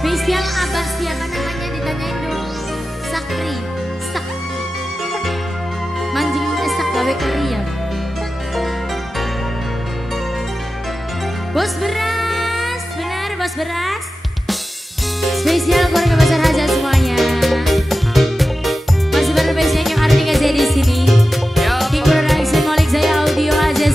Spesial Abah siapa namanya ditanyain dong. Sakri,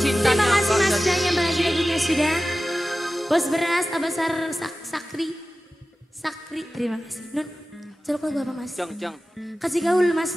cinta Terima kasih Mas Jaya bahagia hidupnya sudah. Bos beras Abasar sak, Sakri. Sakri, terima kasih. Nun, celok lagu apa Mas? Jang, jang. Kasih gaul Mas.